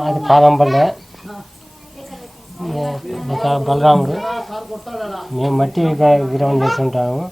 మాది పాలంపల్లె ఇంకా ఇక బలరాముడు. మేము మట్టి విగ్రహం చేస్తుంటాము.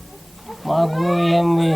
మాకు ఏమి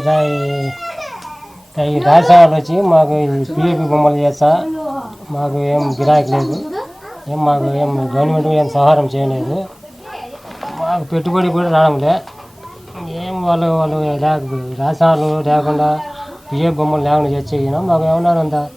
ఈ రా- వచ్చి మాకు పిఏపి బొమ్మలు చేస్తా. మాకు ఏం గిరాకీ లేదు. ఏం మాకు ఏం గవర్నమెంట్ ఏం సహారం చేయలేదు. మాకు పెట్టుబడి కూడా రావడంలే. ఏం వాళ్ళు వాళ్ళు రాసాలు లేకుండా పిఏ బొమ్మలు లేకుండా చేసేగినా మాకు ఏమన్నా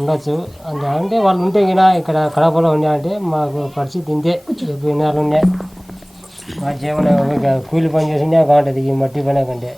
ఉండొచ్చు. అంత అంటే వాళ్ళు ఉంటే గినా ఇక్కడ కడపలో ఉన్నాయంటే మాకు పరిస్థితి ఇంతే. డెబ్బై నెలలు ఉన్నాయి మా జీవన కూలి పని చేసిందే బాగుంటుంది ఈ మట్టి పని కంటే.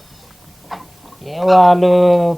ఏం వాళ్ళు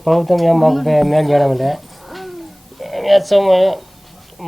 ప్రభుత్వం ఏం మాకు మేలు చేయడం లే. ఏం చేస్తాం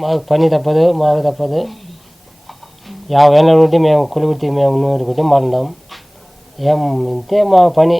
మాకు పని తప్పదు మాకు తప్పదు. యాభై ఏళ్ళ నుండి మేము కులిగుట్టి మేము నూరు గుట్టి ఏం ఇంతే మా పని.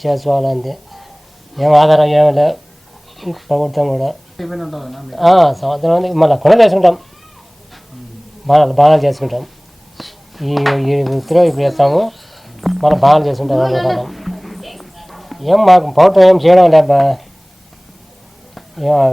చేసుకోవాలి ఏం ఆధారం ఏమి లేదు ప్రభుత్వం కూడా. ఆ, సంవత్సరం ఉంది. మళ్ళీ కొనలు వేసుకుంటాం బాణాలు బాణాలు చేసుకుంటాం. ఈ ఈ వృత్తిలో ఇప్పుడు వేస్తాము మళ్ళీ బాణాలు చేసుకుంటాం అనుకుంటాం ఏం మాకు ప్రభుత్వం ఏం చేయడం లేబ్బా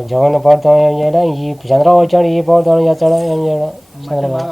జగన్ ప్రభుత్వం ఏం చేయడం ఈ చంద్రబాబు వచ్చాడు ఈ ప్రభుత్వం చేస్తాడో ఏం చేయడం? చంద్రబాబు.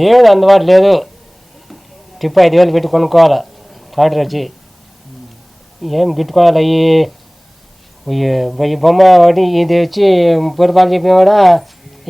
లేదు అందుబాటు లేదు. టిప్పు ఐదు వేలు పెట్టి కొనుక్కోవాలి. ట్రాక్టర్ వచ్చి. ఏం గిట్టుకోవాలి ఈ ఈ- బొమ్మ ఒకటి ఇది వచ్చి ముప్పై రూపాయలు చెప్పిన కూడా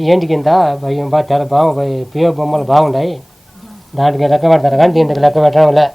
ఏంటి కింద? భయ బాగా తెల బాగు పియో బొమ్మలు బాగున్నాయి. దాంట్కి లెక్క పెడతారు కానీ దీనికి లెక్క పెట్టడం లే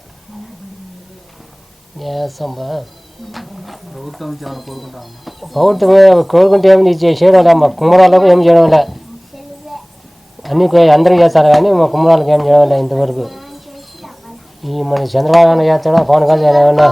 ప్రభుత్వం కోరుకుంటే ఏమి చేయడం లే మా కుమ్మరాలకు ఏం చేయడం లే అన్ని అందరూ చేస్తారు కానీ మా కుమ్మరాలకు ఏం చేయడం లే ఇంతవరకు. ఈ మన చంద్రబాబు చేస్తాడా? పవన్ కళ్యాణ్ ఏమైనా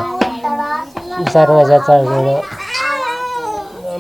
ఈసారి చేస్తాడు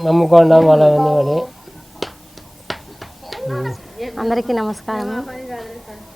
నమ్ముకోండి వాళ్ళ ఎందుకని అందరికీ నమస్కారం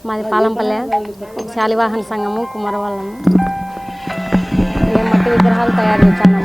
మాది పాలంపల్లె శాలివాహన సంఘము కుమారవాళ్ళము మేము మట్టి విగ్రహాలు తయారు చేశాము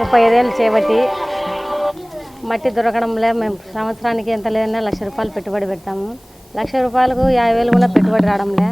ముప్పై ఐదేళ్ళు చేపట్టి మట్టి దొరకడంలో మేము సంవత్సరానికి ఎంత లేదన్నా లక్ష రూపాయలు పెట్టుబడి పెడతాము. లక్ష రూపాయలకు యాభై వేలు కూడా పెట్టుబడి రావడంలే.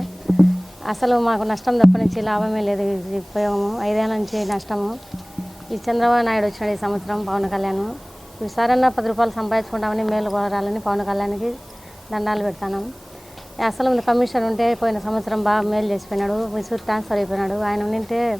అసలు మాకు నష్టం తప్పనించి లాభమే లేదు ఇది ఉపయోగము. ఐదేళ్ళ నుంచి నష్టము. ఈ చంద్రబాబు నాయుడు వచ్చినాడు ఈ సంవత్సరం పవన్ కళ్యాణ్. ఈసారన్నా పది రూపాయలు సంపాదించుకుంటామని మేలు కోరాలని పవన్ కళ్యాణ్కి దండాలు పెడతాను. అసలు కమిషన్ ఉంటే పోయిన సంవత్సరం బాగా మేలు చేసిపోయినాడు విసూరు ట్రాన్స్ఫర్ అయిపోయినాడు. ఆయన ఉంటే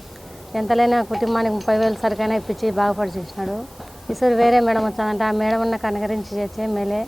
ఎంతలైనా కుటుంబానికి ముప్పై వేలు సరికైనా ఇప్పించి బాగుపడి చేసినాడు. విసురు వేరే మేడం వచ్చిందంటే ఆ మేడం ఉన్న కనకరించి చేసే మేలే.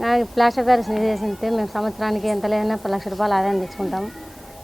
నాకు ప్లాస్టర్ ప్యారిస్ చేసింటే మేము సంవత్సరానికి ఎంతలైనా పది లక్ష రూపాయలు ఆదాయం తెచ్చుకుంటాం.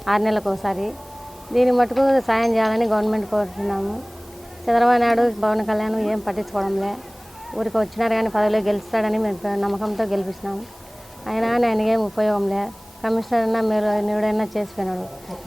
ఆరు నెలలకు ఒకసారి. దీని మటుకు సాయం చేయాలని గవర్నమెంట్ కోరుతున్నాము. చంద్రబాబు నాయుడు పవన్ కళ్యాణ్ ఏం పట్టించుకోవడంలే. ఊరికి వచ్చినారు కానీ పదవిలో గెలుస్తాడని మేము నమ్మకంతో గెలిపించినాము అయినా కానీ ఆయనకి ఏం ఉపయోగం కమిషనర్ అన్నా మీరు ఎవడైనా చేసిపోయినాడు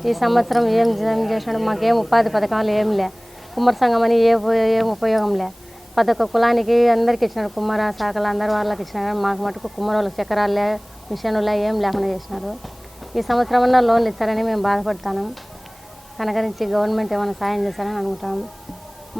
ఈ సంవత్సరం ఏం ఏం చేసినాడు మాకేం ఉపాధి పథకాలు ఏం లే. కుమ్మర సంఘం అని ఏ ఏం ఉపయోగం లే. ప్రతి ఒక్క కులానికి అందరికి ఇచ్చినాడు. కుమ్మర శాఖలు అందరి వాళ్ళకి ఇచ్చినారు కానీ మాకు మటుకు కుమ్మర వాళ్ళకి చక్రాలే మిషన్లే ఏం లేకుండా చేసినారు. ఈ సంవత్సరం అన్నా లోన్లు ఇస్తారని మేము బాధపడతాను. కనకరించి గవర్నమెంట్ ఏమైనా సాయం చేస్తారని అనుకుంటాం.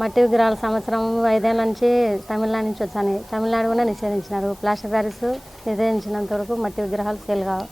మట్టి విగ్రహాల సంవత్సరం ఐదేళ్ళ నుంచి తమిళనాడు నుంచి వచ్చాను. తమిళనాడు కూడా నిషేధించినారు. ప్లాస్టర్ ప్యారిస్ నిషేధించినంత వరకు మట్టి విగ్రహాలు సేల్ కావు.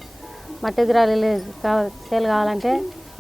మట్టి విగ్రహాలు సేల్ కావాలంటే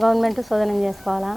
గవర్నమెంట్ శోధనం చేసుకోవాలా?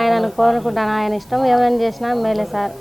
ఆయన కోరుకుంటాను. ఆయన ఇష్టం. ఏమైనా చేసినా మేలే సార్.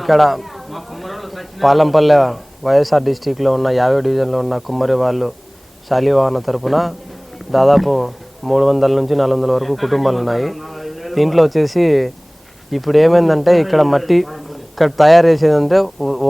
ఇక్కడ పాలంపల్లె వైఎస్ఆర్ డిస్టిక్లో ఉన్న యాభై డివిజన్లో ఉన్న కుమ్మరి వాళ్ళు శాలివాహన తరపున దాదాపు మూడు వందల నుంచి నాలుగు వందల వరకు కుటుంబాలు ఉన్నాయి. దీంట్లో వచ్చేసి ఇప్పుడు ఏమైందంటే ఇక్కడ మట్టి ఇక్కడ తయారు చేసేదంటే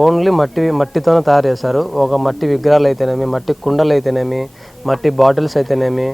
ఓన్లీ మట్టి మట్టితోనే తయారు చేస్తారు. ఒక మట్టి విగ్రహాలు అయితేనేమి మట్టి కుండలు అయితేనేమి మట్టి బాటిల్స్ అయితేనేమి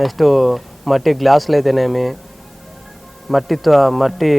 నెక్స్ట్ మట్టి గ్లాసులు అయితేనేమి మట్టి మట్టి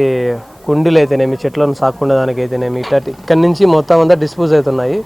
కుండీలు అయితేనేమి చెట్లను సాకుండా దానికి అయితేనేమి ఇట్లాంటి ఇక్కడి నుంచి మొత్తం అంతా డిస్పోజ్ అవుతున్నాయి.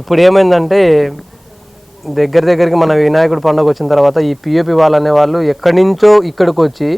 ఇప్పుడు ఏమైందంటే దగ్గర దగ్గరికి మన వినాయకుడు పండుగ వచ్చిన తర్వాత ఈ పిఓపి వాళ్ళు అనేవాళ్ళు ఎక్కడి నుంచో ఇక్కడికి వచ్చి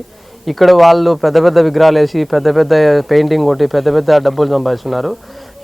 ఇక్కడ వాళ్ళు పెద్ద పెద్ద విగ్రహాలు వేసి పెద్ద పెద్ద పెయింటింగ్ కొట్టి పెద్ద పెద్ద డబ్బులు సంపాదిస్తున్నారు.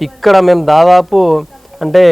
ఇక్కడ మేము దాదాపు అంటే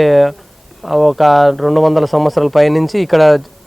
ఒక రెండు వందల సంవత్సరాల పైనుంచి ఇక్కడ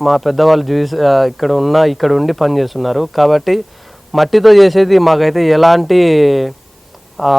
మా పెద్దవాళ్ళు చూసి ఇక్కడ ఉన్న ఇక్కడ ఉండి పనిచేస్తున్నారు కాబట్టి మట్టితో చేసేది మాకైతే ఎలాంటి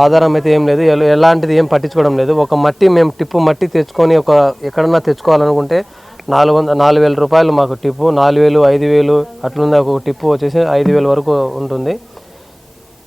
ఆధారం అయితే ఏం లేదు. ఎలాంటిది ఏం పట్టించుకోవడం లేదు. ఒక మట్టి మేము టిప్పు మట్టి తెచ్చుకొని ఒక ఎక్కడన్నా తెచ్చుకోవాలనుకుంటే నాలుగు వంద నాలుగు వేల రూపాయలు మాకు టిప్పు నాలుగు వేలు ఐదు వేలు అట్లుంది ఒక టిప్పు వచ్చేసి ఐదు వేలు వరకు ఉంటుంది.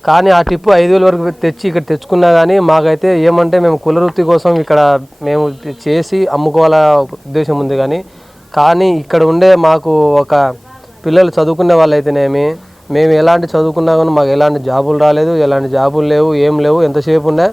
కానీ ఆ టిప్పు ఐదు వేల వరకు తెచ్చి ఇక్కడ తెచ్చుకున్నా కానీ మాకైతే ఏమంటే మేము కులవృత్తి కోసం ఇక్కడ మేము చేసి అమ్ముకోవాల ఉద్దేశం ఉంది కానీ కానీ ఇక్కడ ఉండే మాకు ఒక పిల్లలు చదువుకునే వాళ్ళైతేనేమి మేము ఎలాంటి చదువుకున్నా కానీ మాకు ఎలాంటి జాబులు రాలేదు ఎలాంటి జాబులు లేవు ఏం లేవు ఎంతసేపు ఉన్నా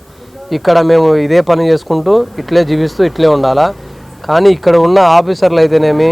ఇక్కడ మేము ఇదే పని చేసుకుంటూ ఇట్లే జీవిస్తూ ఇట్లే ఉండాలా. కానీ ఇక్కడ ఉన్న ఆఫీసర్లు అయితేనేమి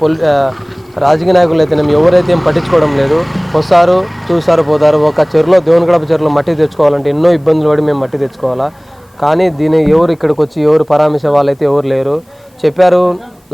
పొలి రాజకీయ నాయకులు అయితేనేమి ఎవరైతే ఏం పట్టించుకోవడం లేదు. వస్తారు చూస్తారు పోతారు. ఒక చెరువులో దేవుని గడప చెరువులో మట్టి తెచ్చుకోవాలంటే ఎన్నో ఇబ్బందులు పడి మేము మట్టి తెచ్చుకోవాలా? కానీ దీని ఎవరు ఇక్కడికి వచ్చి ఎవరు పరామర్శ వాళ్ళైతే ఎవరు లేరు. చెప్పారు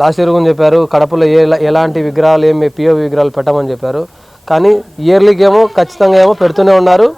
లాస్ట్ ఇయర్ గురించి చెప్పారు కడపలో ఏ ఎలాంటి విగ్రహాలు ఏమి పిఓ విగ్రహాలు పెట్టమని చెప్పారు. కానీ ఇయర్లీకి ఏమో ఖచ్చితంగా ఏమో పెడుతూనే ఉన్నారు.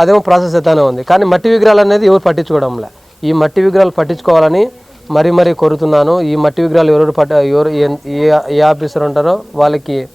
అదేమో ప్రాసెస్ అయితేనే ఉంది. కానీ మట్టి విగ్రహాలు అనేది ఎవరు పట్టించుకోవడంలే. ఈ మట్టి విగ్రహాలు పట్టించుకోవాలని మరీ మరీ కోరుతున్నాను. ఈ మట్టి విగ్రహాలు ఎవరు పట్ట ఎవరు ఏ- ఏ ఏ ఆఫీసర్ ఉంటారో వాళ్ళకి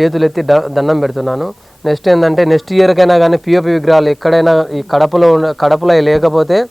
చేతులు ఎత్తి ద- దండం పెడుతున్నాను. నెక్స్ట్ ఏంటంటే నెక్స్ట్ ఇయర్కైనా కానీ పిఓపి విగ్రహాలు ఎక్కడైనా ఈ కడపలో కడపలో లేకపోతే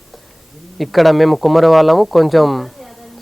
ఇక్కడ మేము కుమ్మరి వాళ్ళము కొంచెం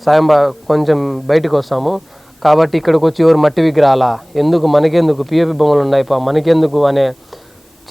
సాయం కొంచెం బయటకు వస్తాము. కాబట్టి ఇక్కడికి వచ్చి ఎవరు మట్టి విగ్రహాలా? ఎందుకు? మనకెందుకు? పిఓపి బొమ్మలు ఉన్నాయి పా మనకెందుకు? అనే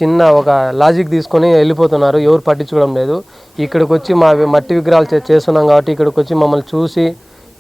చిన్న ఒక లాజిక్ తీసుకొని వెళ్ళిపోతున్నారు. ఎవరు పట్టించుకోవడం లేదు. ఇక్కడికి వచ్చి మా మట్టి విగ్రహాలు చేస్తున్నాం కాబట్టి ఇక్కడికి వచ్చి మమ్మల్ని చూసి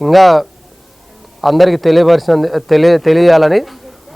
ఇంకా అందరికీ తెలియపరిచిన తెలియ తెలియాలని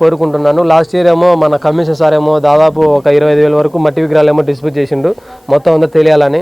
కోరుకుంటున్నాను. లాస్ట్ ఇయర్ ఏమో మన కమిషన్ సార్ ఏమో దాదాపు ఒక ఇరవై ఐదు వేల వరకు మట్టి విగ్రహాలు ఏమో డిస్ప్యూట్ చేసిండు. మొత్తం అంతా తెలియాలని.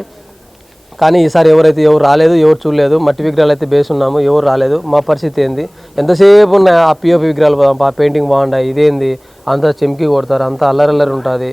కానీ ఈసారి ఎవరైతే ఎవరు రాలేదు ఎవరు చూడలేదు మట్టి విగ్రహాలు అయితే బేస్ ఉన్నాము ఎవరు రాలేదు. మా పరిస్థితి ఏంది? ఎంతసేపు ఉన్న ఆ పిఓపి విగ్రహాలు ఆ పెయింటింగ్ బాగుండాయి ఇదేంది? అంతా చెమ్కి కొడతారు అంతా అల్లరల్లరి ఉంటుంది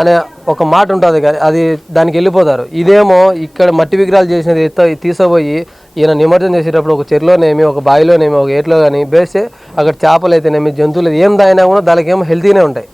అనే ఒక మాట ఉంటుంది కానీ అది దానికి వెళ్ళిపోతారు. ఇదేమో ఇక్కడ మట్టి విగ్రహాలు చేసినది ఎత్త తీసుకుపోయి ఈయన నిమజ్జనం చేసేటప్పుడు ఒక చెరులోనేమి ఒక బావిలోనేమి ఒక ఏట్లో కానీ వేస్తే అక్కడ చేపలు అయితేనేమి జంతువులు ఏం దాయినా కూడా దానికి ఏమో హెల్తీనే ఉంటాయి.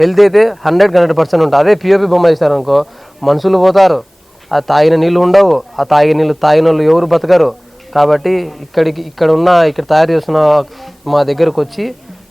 హెల్తీ అయితే హండ్రెడ్ హండ్రెడ్ పర్సెంట్ ఉంటుంది అదే పిఓపి బొమ్మ వేసారనుకో మనుషులు పోతారు. ఆ తాగిన నీళ్ళు ఉండవు. ఆ తాగిన నీళ్ళు తాగిన వాళ్ళు ఎవరు బతకరు. కాబట్టి ఇక్కడికి ఇక్కడ ఉన్న ఇక్కడ తయారు చేస్తున్న మా దగ్గరకు వచ్చి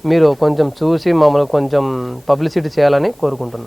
మీరు కొంచెం చూసి మమ్మల్ని కొంచెం పబ్లిసిటీ చేయాలని కోరుకుంటున్నాను